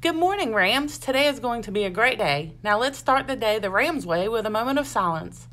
Good morning, Rams. Today is going to be a great day. Now let's start the day the Rams way with a moment of silence.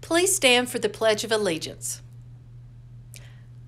Please stand for the Pledge of Allegiance.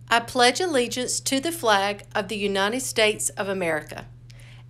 I pledge allegiance to the flag of the United States of America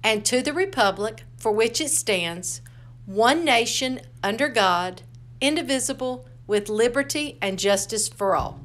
and to the Republic for which it stands, one nation under God, indivisible, with liberty and justice for all.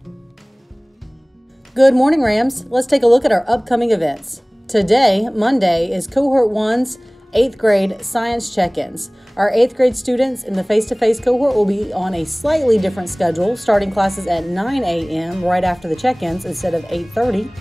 Good morning, Rams. Let's take a look at our upcoming events. Today, Monday, is Cohort 1's 8th grade science check ins. Our 8th grade students in the face to face cohort will be on a slightly different schedule, starting classes at 9 a.m. right after the check ins instead of 8.30.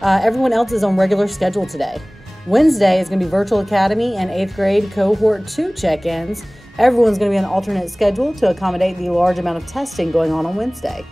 Uh, everyone else is on regular schedule today. Wednesday is going to be Virtual Academy and 8th grade cohort 2 check ins. Everyone's going to be on an alternate schedule to accommodate the large amount of testing going on on Wednesday.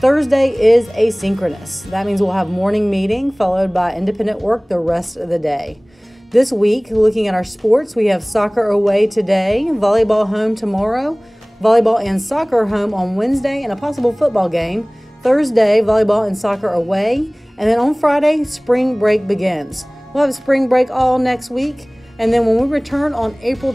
Thursday is asynchronous. That means we'll have morning meeting followed by independent work the rest of the day. This week, looking at our sports, we have soccer away today, volleyball home tomorrow, volleyball and soccer home on Wednesday, and a possible football game. Thursday, volleyball and soccer away. And then on Friday, spring break begins. We'll have spring break all next week. And then when we return on April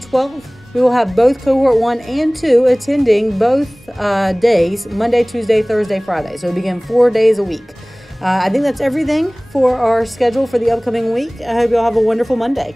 12th, we will have both cohort one and two attending both uh, days Monday, Tuesday, Thursday, Friday. So we begin four days a week. Uh, I think that's everything for our schedule for the upcoming week. I hope you all have a wonderful Monday.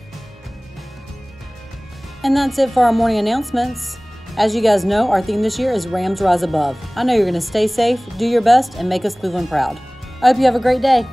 And that's it for our morning announcements. As you guys know, our theme this year is Rams Rise Above. I know you're going to stay safe, do your best, and make us Cleveland proud. I hope you have a great day.